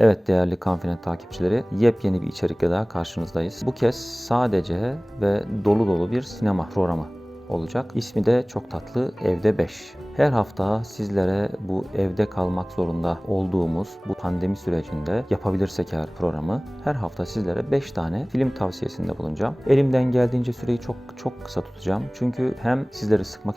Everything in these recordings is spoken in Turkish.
Evet değerli Kanfinet takipçileri, yepyeni bir içerikle daha karşınızdayız. Bu kez sadece ve dolu dolu bir sinema programı olacak. İsmi de çok tatlı Evde 5. Her hafta sizlere bu evde kalmak zorunda olduğumuz bu pandemi sürecinde yapabilirsek eğer programı her hafta sizlere 5 tane film tavsiyesinde bulunacağım. Elimden geldiğince süreyi çok çok kısa tutacağım. Çünkü hem sizleri sıkmak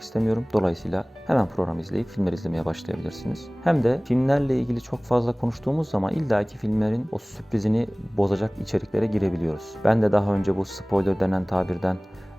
istemiyorum. Dolayısıyla hemen program izleyip filmler izlemeye başlayabilirsiniz. Hem de filmlerle ilgili çok fazla konuştuğumuz zaman illaki filmlerin o sürprizini bozacak içeriklere girebiliyoruz. Ben de daha önce bu spoiler denen tabirden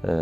e,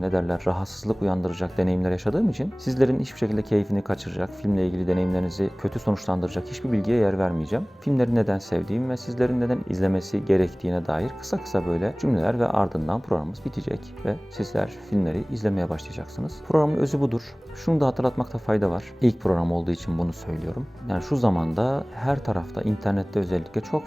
ne derler rahatsızlık uyandıracak deneyimler yaşadığım için sizlerin hiçbir şekilde keyfini kaçıracak, filmle ilgili deneyimlerinizi kötü sonuçlandıracak hiçbir bilgiye yer vermeyeceğim. Filmleri neden sevdiğim ve sizlerin neden izlemesi gerektiğine dair kısa kısa böyle cümleler ve ardından programımız bitecek ve sizler filmleri izlemeye başlayacaksınız. Programın özü budur. Şunu da hatırlatmakta fayda var. İlk program olduğu için bunu söylüyorum. Yani şu zamanda her tarafta internette özellikle çok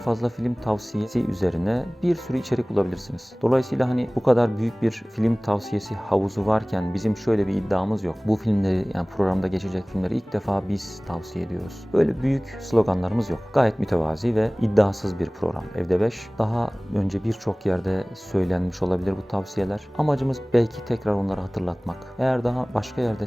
fazla film tavsiyesi üzerine bir sürü içerik bulabilirsiniz. Dolayısıyla hani bu kadar büyük bir film tavsiyesi havuzu varken bizim şöyle bir iddiamız yok. Bu filmleri yani programda geçecek filmleri ilk defa biz tavsiye ediyoruz. Böyle büyük sloganlarımız yok. Gayet mütevazi ve iddiasız bir program. Evde 5 daha önce birçok yerde söylenmiş olabilir bu tavsiyeler. Amacımız belki tekrar onları hatırlatmak. Eğer daha başka yerde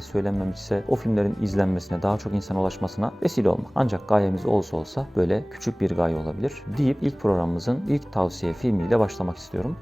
söylenmemişse o filmlerin izlenmesine, daha çok insana ulaşmasına vesile olmak. Ancak gayemiz olsa olsa böyle küçük bir gaye olabilir deyip ilk programımızın ilk tavsiye filmiyle başlamak istiyorum.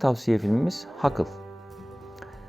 Tavsiye filmimiz Hackle.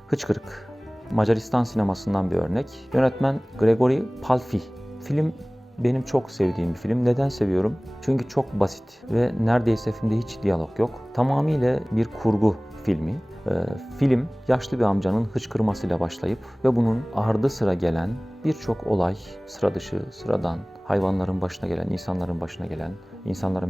Hıçkırık. Macaristan sinemasından bir örnek. Yönetmen Gregory Palfi. Film benim çok sevdiğim bir film. Neden seviyorum? Çünkü çok basit ve neredeyse filmde hiç diyalog yok. Tamamıyla bir kurgu filmi. Ee, film yaşlı bir amcanın hıçkırmasıyla başlayıp ve bunun ardı sıra gelen birçok olay, sıra dışı, sıradan, hayvanların başına gelen, insanların başına gelen, insanların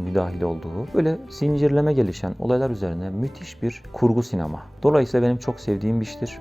müdahil olduğu böyle zincirleme gelişen olaylar üzerine müthiş bir kurgu sinema. Dolayısıyla benim çok sevdiğim bir iştir.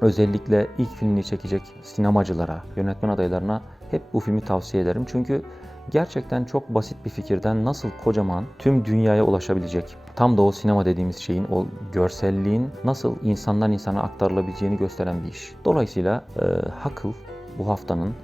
Özellikle ilk filmini çekecek sinemacılara, yönetmen adaylarına hep bu filmi tavsiye ederim. Çünkü gerçekten çok basit bir fikirden nasıl kocaman tüm dünyaya ulaşabilecek, tam da o sinema dediğimiz şeyin, o görselliğin nasıl insandan insana aktarılabileceğini gösteren bir iş. Dolayısıyla e, Hackle bu haftanın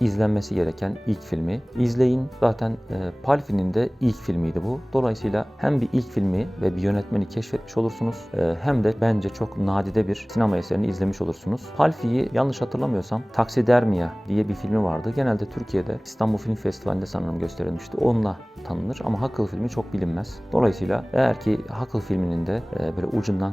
izlenmesi gereken ilk filmi. İzleyin. Zaten e, Palfi'nin de ilk filmiydi bu. Dolayısıyla hem bir ilk filmi ve bir yönetmeni keşfetmiş olursunuz e, hem de bence çok nadide bir sinema eserini izlemiş olursunuz. Palfi'yi yanlış hatırlamıyorsam Taksidermia diye bir filmi vardı. Genelde Türkiye'de İstanbul Film Festivali'nde sanırım gösterilmişti. Onunla tanınır ama Hackle filmi çok bilinmez. Dolayısıyla eğer ki Hackle filminin de e, böyle ucundan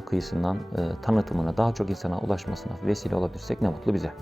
kıyısından e, tanıtımına daha çok insana ulaşmasına vesile olabilirsek ne mutlu bize.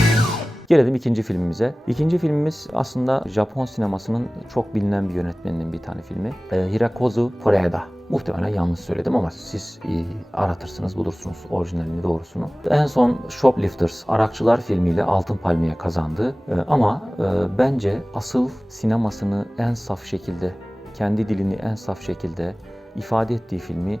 Gelelim ikinci filmimize. İkinci filmimiz aslında Japon sinemasının çok bilinen bir yönetmeninin bir tane filmi. E, Hirakozu Koreeda. Muhtemelen yanlış söyledim ama siz e, aratırsınız, bulursunuz orijinalini, doğrusunu. En son Shoplifters, Arakçılar filmiyle Altın Palmiye kazandı. E, ama e, bence asıl sinemasını en saf şekilde, kendi dilini en saf şekilde ifade ettiği filmi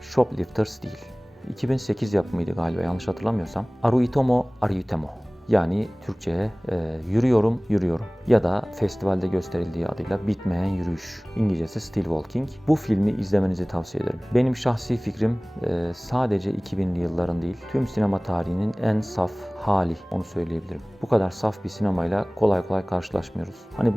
Shoplifters değil. 2008 yapımıydı galiba yanlış hatırlamıyorsam. Aruitomo Arutemo. Yani Türkçe'ye e, yürüyorum, yürüyorum. Ya da festivalde gösterildiği adıyla bitmeyen yürüyüş. İngilizcesi Still Walking. Bu filmi izlemenizi tavsiye ederim. Benim şahsi fikrim e, sadece 2000'li yılların değil, tüm sinema tarihinin en saf hali onu söyleyebilirim. Bu kadar saf bir sinemayla kolay kolay karşılaşmıyoruz. Hani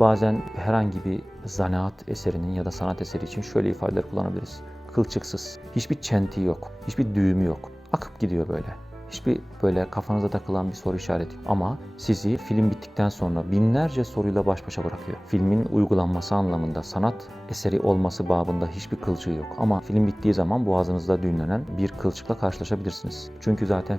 bazen herhangi bir zanaat eserinin ya da sanat eseri için şöyle ifadeler kullanabiliriz. Kılçıksız, hiçbir çentiği yok, hiçbir düğümü yok. Akıp gidiyor böyle. Hiçbir böyle kafanıza takılan bir soru işareti yok. ama sizi film bittikten sonra binlerce soruyla baş başa bırakıyor. Filmin uygulanması anlamında sanat eseri olması babında hiçbir kılçığı yok ama film bittiği zaman boğazınızda düğümlenen bir kılçıkla karşılaşabilirsiniz. Çünkü zaten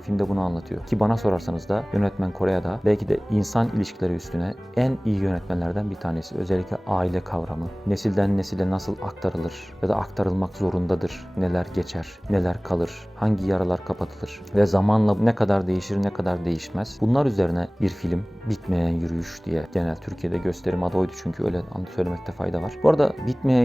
filmde bunu anlatıyor. Ki bana sorarsanız da yönetmen Kore'de belki de insan ilişkileri üstüne en iyi yönetmenlerden bir tanesi. Özellikle aile kavramı, nesilden nesile nasıl aktarılır ya da aktarılmak zorundadır, neler geçer, neler kalır, hangi yaralar kapatılır ve zaman zamanla ne kadar değişir, ne kadar değişmez. Bunlar üzerine bir film Bitmeyen Yürüyüş diye genel Türkiye'de gösterim adı oydu çünkü öyle söylemekte fayda var. Bu arada Bitmeyen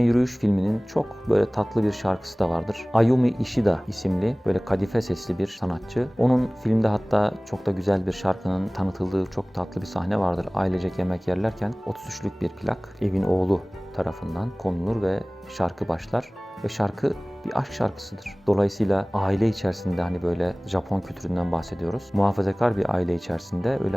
Yürüyüş filminin çok böyle tatlı bir şarkısı da vardır. Ayumi Ishida isimli böyle kadife sesli bir sanatçı. Onun filmde hatta çok da güzel bir şarkının tanıtıldığı çok tatlı bir sahne vardır. Ailecek yemek yerlerken 33'lük bir plak evin oğlu tarafından konulur ve şarkı başlar. Ve şarkı bir aşk şarkısıdır. Dolayısıyla aile içerisinde hani böyle Japon kültüründen bahsediyoruz. Muhafazakar bir aile içerisinde öyle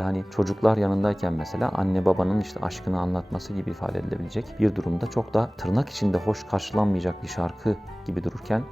hani çocuklar yanındayken mesela anne babanın işte aşkını anlatması gibi ifade edilebilecek bir durumda çok da tırnak içinde hoş karşılanmayacak bir şarkı gibi dururken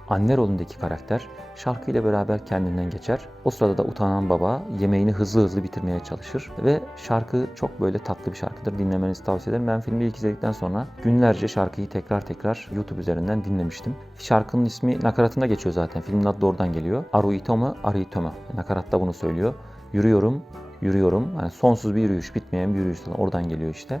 anne rolündeki karakter şarkıyla beraber kendinden geçer. O sırada da utanan baba yemeğini hızlı hızlı bitirmeye çalışır ve şarkı çok böyle tatlı bir şarkıdır. Dinlemenizi tavsiye ederim. Ben filmi ilk izledikten sonra günlerce şarkıyı tekrar tekrar YouTube üzerinden dinlemiştim. Şarkının ismi nakaratında geçiyor zaten. Filmin adı da oradan geliyor. Aru Itomo, Aru Itomo. Nakaratta bunu söylüyor. Yürüyorum, yürüyorum. Yani sonsuz bir yürüyüş, bitmeyen bir yürüyüş. Oradan geliyor işte.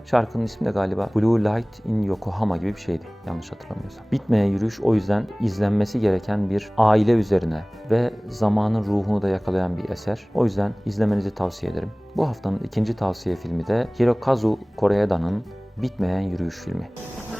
Şarkının ismi de galiba Blue Light in Yokohama gibi bir şeydi. Yanlış hatırlamıyorsam. Bitmeyen yürüyüş o yüzden izlenmesi gereken bir aile üzerine ve zamanın ruhunu da yakalayan bir eser. O yüzden izlemenizi tavsiye ederim. Bu haftanın ikinci tavsiye filmi de Hirokazu Koreeda'nın Bitmeyen Yürüyüş filmi.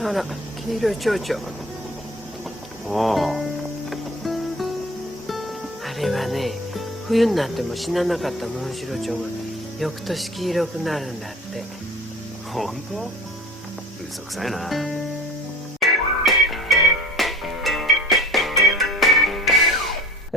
あら黄色い蝶々ああれはね 冬になっても死ななかったモンシロチョウが翌年黄色くなるんだってあ本当嘘くさいな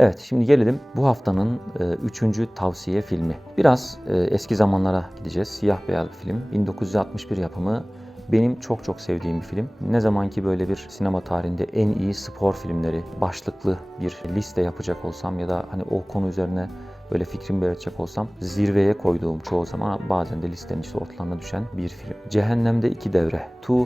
Evet şimdi gelelim bu haftanın e, üçüncü tavsiye filmi. Biraz e, eski zamanlara gideceğiz. Siyah beyaz bir film. 1961 yapımı. benim çok çok sevdiğim bir film. Ne zaman ki böyle bir sinema tarihinde en iyi spor filmleri başlıklı bir liste yapacak olsam ya da hani o konu üzerine böyle fikrimi belirtecek olsam zirveye koyduğum çoğu zaman bazen de listenin işte ortalarına düşen bir film. Cehennemde iki devre. Two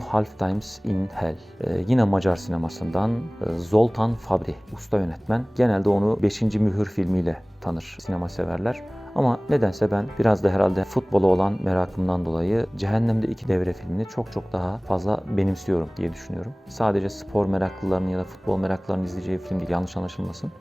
Half Times in Hell. Ee, yine Macar sinemasından e, Zoltan Fabri, usta yönetmen. Genelde onu 5. Mühür filmiyle tanır sinema severler. Ama nedense ben biraz da herhalde futbola olan merakımdan dolayı Cehennemde iki devre filmini çok çok daha fazla benimsiyorum diye düşünüyorum. Sadece spor meraklılarının ya da futbol meraklılarının izleyeceği film değil yanlış anlaşılmasın.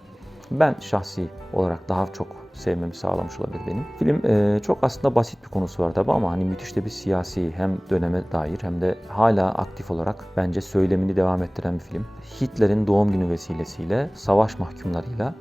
Ben şahsi olarak daha çok sevmemi sağlamış olabilir benim. Film e, çok aslında basit bir konusu var tabi ama hani müthiş de bir siyasi hem döneme dair hem de hala aktif olarak bence söylemini devam ettiren bir film. Hitler'in doğum günü vesilesiyle savaş mahkumlarıyla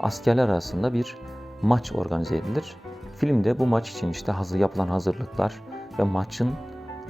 askerler arasında bir maç organize edilir. Filmde bu maç için işte hazır yapılan hazırlıklar ve maçın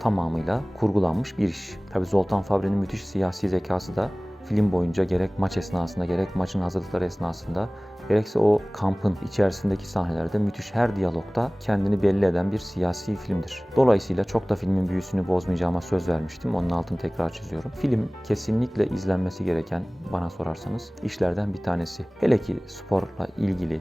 tamamıyla kurgulanmış bir iş. Tabi Zoltan Fabri'nin müthiş siyasi zekası da film boyunca gerek maç esnasında gerek maçın hazırlıkları esnasında gerekse o kampın içerisindeki sahnelerde müthiş her diyalogda kendini belli eden bir siyasi filmdir. Dolayısıyla çok da filmin büyüsünü bozmayacağıma söz vermiştim. Onun altını tekrar çiziyorum. Film kesinlikle izlenmesi gereken bana sorarsanız işlerden bir tanesi. Hele ki sporla ilgili,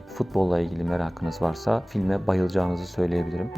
futbolla ilgili merakınız varsa filme bayılacağınızı söyleyebilirim.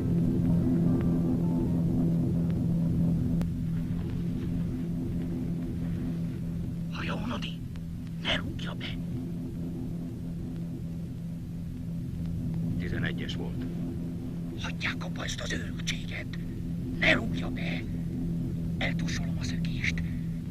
早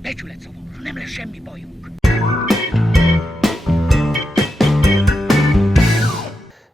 Becsület szavamra nem lesz semmi bajunk.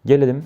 Gelelim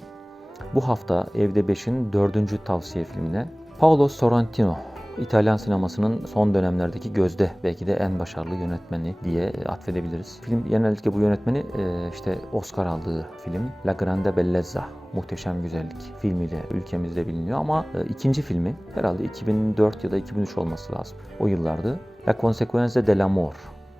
bu hafta Evde 5'in dördüncü tavsiye filmine. Paolo Sorrentino, İtalyan sinemasının son dönemlerdeki gözde belki de en başarılı yönetmeni diye atfedebiliriz. Film genellikle bu yönetmeni e, işte Oscar aldığı film La Grande Bellezza, Muhteşem Güzellik filmiyle ülkemizde biliniyor ama e, ikinci filmi herhalde 2004 ya da 2003 olması lazım. O yıllardı. La Consequenze dell'Amor,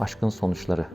Aşkın Sonuçları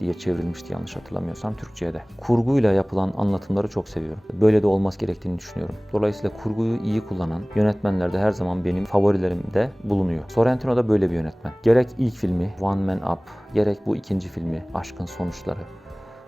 diye çevrilmişti yanlış hatırlamıyorsam Türkçe'ye de. Kurguyla yapılan anlatımları çok seviyorum. Böyle de olması gerektiğini düşünüyorum. Dolayısıyla kurguyu iyi kullanan yönetmenler de her zaman benim favorilerimde bulunuyor. Sorrentino da böyle bir yönetmen. Gerek ilk filmi One Man Up, gerek bu ikinci filmi Aşkın Sonuçları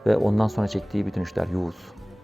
ve ondan sonra çektiği bütün işler Youth,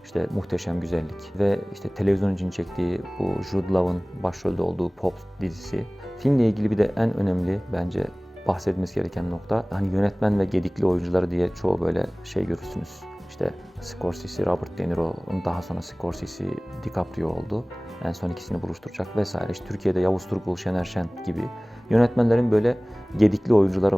işte Muhteşem Güzellik ve işte televizyon için çektiği bu Jude Law'ın başrolde olduğu Pop dizisi. Filmle ilgili bir de en önemli bence bahsedilmesi gereken nokta hani yönetmen ve gedikli oyuncuları diye çoğu böyle şey görürsünüz. İşte Scorsese, Robert De Niro, daha sonra Scorsese, DiCaprio oldu. En son ikisini buluşturacak vesaire. İşte Türkiye'de Yavuz Turgul, Şener Şen gibi Yönetmenlerin böyle gedikli oyuncuları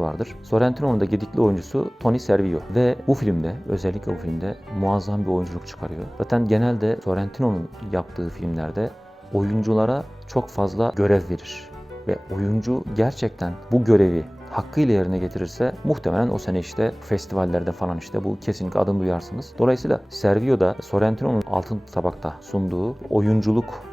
vardır. Sorrentino'nun da gedikli oyuncusu Tony Servillo ve bu filmde özellikle bu filmde muazzam bir oyunculuk çıkarıyor. Zaten genelde Sorrentino'nun yaptığı filmlerde oyunculara çok fazla görev verir ve oyuncu gerçekten bu görevi hakkıyla yerine getirirse muhtemelen o sene işte festivallerde falan işte bu kesinlikle adını duyarsınız. Dolayısıyla Servillo da Sorrentino'nun altın tabakta sunduğu oyunculuk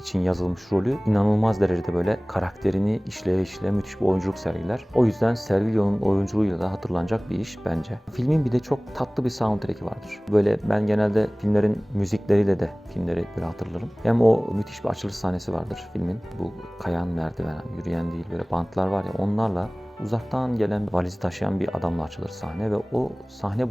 için yazılmış rolü inanılmaz derecede böyle karakterini işleye işleye müthiş bir oyunculuk sergiler. O yüzden Servillo'nun oyunculuğuyla da hatırlanacak bir iş bence. Filmin bir de çok tatlı bir soundtrack'i vardır. Böyle ben genelde filmlerin müzikleriyle de filmleri böyle hatırlarım. Hem o müthiş bir açılış sahnesi vardır filmin. Bu kayan merdiven, yürüyen değil böyle bantlar var ya onlarla uzaktan gelen valizi taşıyan bir adamla açılır sahne ve o sahne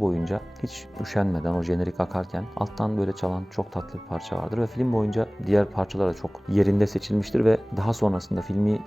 boyunca hiç üşenmeden o jenerik akarken alttan böyle çalan çok tatlı bir parça vardır ve film boyunca diğer parçalar da çok yerinde seçilmiştir ve daha sonrasında filmi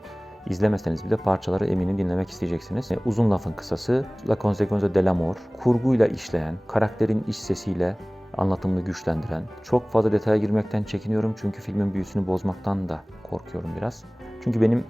izlemeseniz bile parçaları eminim dinlemek isteyeceksiniz. E, Uzun lafın kısası La Consequence de l'Amour kurguyla işleyen, karakterin iç sesiyle anlatımını güçlendiren, çok fazla detaya girmekten çekiniyorum çünkü filmin büyüsünü bozmaktan da korkuyorum biraz. Çünkü benim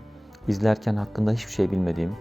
izlerken hakkında hiçbir şey bilmediğim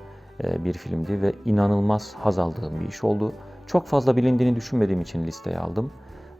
bir filmdi ve inanılmaz haz aldığım bir iş oldu. Çok fazla bilindiğini düşünmediğim için listeye aldım.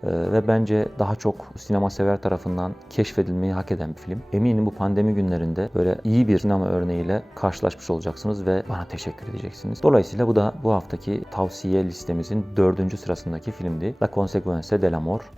E, Ve bence daha çok sinema sever tarafından keşfedilmeyi hak eden bir film. Eminim bu pandemi günlerinde böyle iyi bir sinema örneğiyle karşılaşmış olacaksınız ve bana teşekkür edeceksiniz. Dolayısıyla bu da bu haftaki tavsiye listemizin dördüncü sırasındaki filmdi. La Consequence de l'Amour.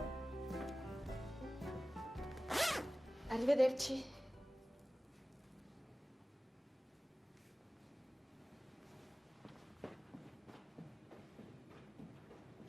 Arrivederci.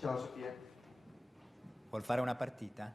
Ciao Sofia. Vuol fare una partita?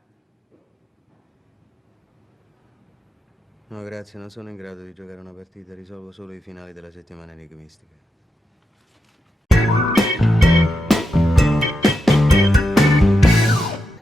No, grazie, non sono in grado di giocare una partita, risolvo solo i finali della settimana enigmistica.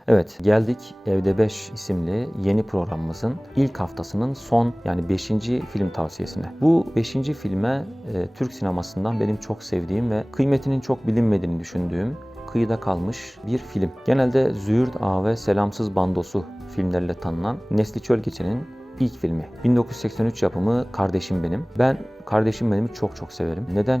Evet geldik Evde 5 isimli yeni programımızın ilk haftasının son yani 5. film tavsiyesine. Bu 5. filme e, Türk sinemasından benim çok sevdiğim ve kıymetinin çok bilinmediğini düşündüğüm kıyıda kalmış bir film. Genelde Züğürt Ağa ve Selamsız Bandosu filmleriyle tanınan Nesli Çölgeçen'in ilk filmi. 1983 yapımı Kardeşim Benim. Ben Kardeşim Benim'i çok çok severim. Neden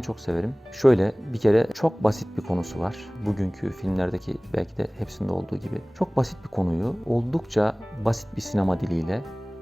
çok severim? Şöyle bir kere çok basit bir konusu var. Bugünkü filmlerdeki belki de hepsinde olduğu gibi. Çok basit bir konuyu oldukça basit bir sinema diliyle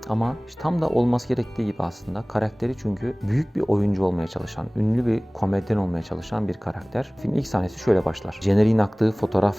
ama işte tam da olması gerektiği gibi aslında karakteri çünkü büyük bir oyuncu olmaya çalışan, ünlü bir komedyen olmaya çalışan bir karakter. Film ilk sahnesi şöyle başlar. Jeneriğin aktığı fotoğraf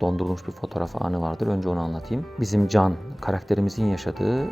dondurulmuş bir fotoğraf anı vardır. Önce onu anlatayım. Bizim Can karakterimizin yaşadığı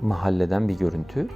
mahalleden bir görüntü.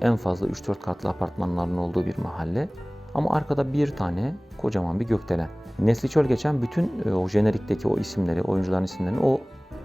En fazla 3-4 katlı apartmanların olduğu bir mahalle. Ama arkada bir tane kocaman bir gökdelen. Nesli Çöl geçen bütün e, o jenerikteki o isimleri, oyuncuların isimlerini o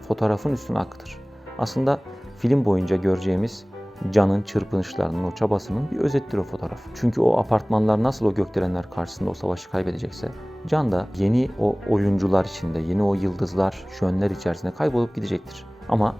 fotoğrafın üstüne akıtır. Aslında film boyunca göreceğimiz Can'ın çırpınışlarının, o çabasının bir özettir o fotoğraf. Çünkü o apartmanlar nasıl o gökdelenler karşısında o savaşı kaybedecekse, Can da yeni o oyuncular içinde, yeni o yıldızlar, şönler içerisinde kaybolup gidecektir. Ama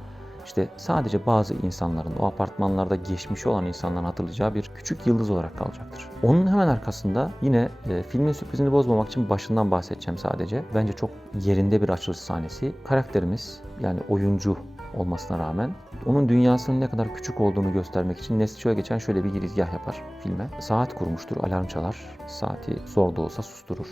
işte sadece bazı insanların, o apartmanlarda geçmişi olan insanların hatırlayacağı bir küçük yıldız olarak kalacaktır. Onun hemen arkasında yine e, filmin sürprizini bozmamak için başından bahsedeceğim sadece. Bence çok yerinde bir açılış sahnesi. Karakterimiz yani oyuncu olmasına rağmen onun dünyasının ne kadar küçük olduğunu göstermek için Nesli şöyle geçen şöyle bir girizgah yapar filme. Saat kurmuştur, alarm çalar. Saati zor da olsa susturur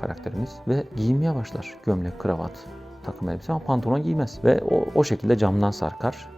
karakterimiz ve giyinmeye başlar. Gömlek, kravat, takım elbise ama pantolon giymez. Ve o, o şekilde camdan sarkar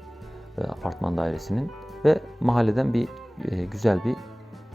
e, apartman dairesinin ve mahalleden bir e, güzel bir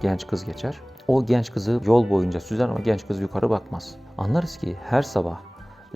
genç kız geçer. O genç kızı yol boyunca süzer ama genç kız yukarı bakmaz. Anlarız ki her sabah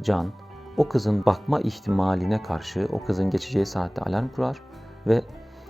Can o kızın bakma ihtimaline karşı o kızın geçeceği saatte alarm kurar ve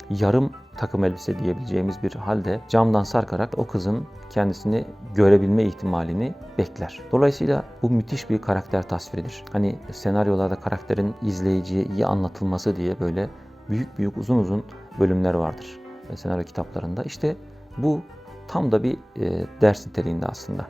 yarım takım elbise diyebileceğimiz bir halde camdan sarkarak o kızın kendisini görebilme ihtimalini bekler. Dolayısıyla bu müthiş bir karakter tasviridir. Hani senaryolarda karakterin izleyiciye iyi anlatılması diye böyle büyük büyük uzun uzun bölümler vardır e, senaryo kitaplarında. İşte bu tam da bir e, ders niteliğinde aslında.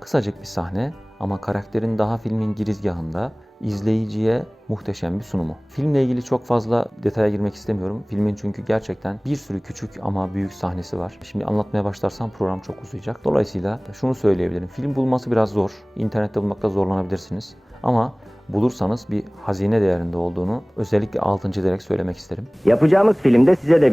Kısacık bir sahne ama karakterin daha filmin girizgahında izleyiciye muhteşem bir sunumu. Filmle ilgili çok fazla detaya girmek istemiyorum. Filmin çünkü gerçekten bir sürü küçük ama büyük sahnesi var. Şimdi anlatmaya başlarsam program çok uzayacak. Dolayısıyla şunu söyleyebilirim. Film bulması biraz zor. İnternette bulmakta zorlanabilirsiniz. Ama bulursanız bir hazine değerinde olduğunu özellikle altıncı ederek söylemek isterim. Yapacağımız filmde size de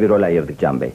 bir rol ayırdık Can Bey.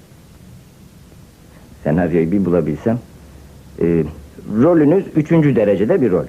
senaryoyu bir bulabilsem. Ee, rolünüz üçüncü derecede bir rol.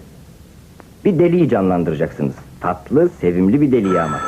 Bir deliği canlandıracaksınız. Tatlı, sevimli bir deliği ama.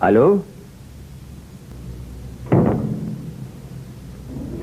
Alo?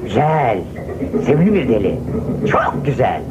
Güzel. Sevimli bir deli. Çok güzel.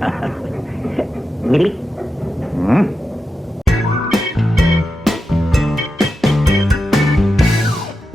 Minik. Hı?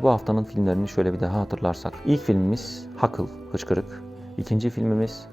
Bu haftanın filmlerini şöyle bir daha hatırlarsak. İlk filmimiz Hakıl, Hıçkırık. İkinci filmimiz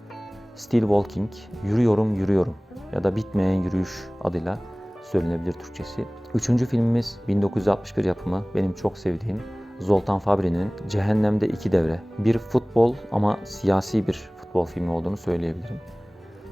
Still Walking, Yürüyorum Yürüyorum ya da Bitmeyen Yürüyüş adıyla söylenebilir Türkçesi. Üçüncü filmimiz 1961 yapımı benim çok sevdiğim Zoltan Fabri'nin Cehennemde İki Devre. Bir futbol ama siyasi bir futbol filmi olduğunu söyleyebilirim.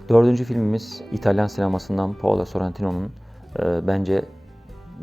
Dördüncü filmimiz İtalyan sinemasından Paolo Sorrentino'nun e, bence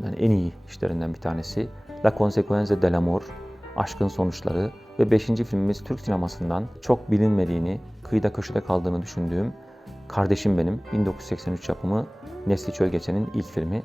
yani en iyi işlerinden bir tanesi. La Consequenza dell'Amor, Aşkın Sonuçları ve beşinci filmimiz Türk sinemasından çok bilinmediğini, kıyıda köşede kaldığını düşündüğüm Kardeşim Benim 1983 yapımı Nesli Çölgeçen'in ilk filmi.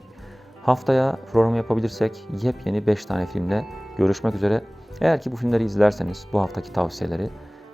Haftaya program yapabilirsek yepyeni 5 tane filmle görüşmek üzere. Eğer ki bu filmleri izlerseniz bu haftaki tavsiyeleri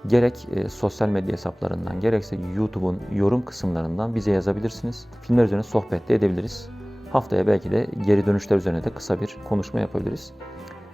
gerek e, sosyal medya hesaplarından gerekse YouTube'un yorum kısımlarından bize yazabilirsiniz. Filmler üzerine sohbet de edebiliriz. Haftaya belki de geri dönüşler üzerine de kısa bir konuşma yapabiliriz.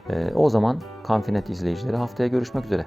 E, o zaman Kanfinet izleyicileri haftaya görüşmek üzere.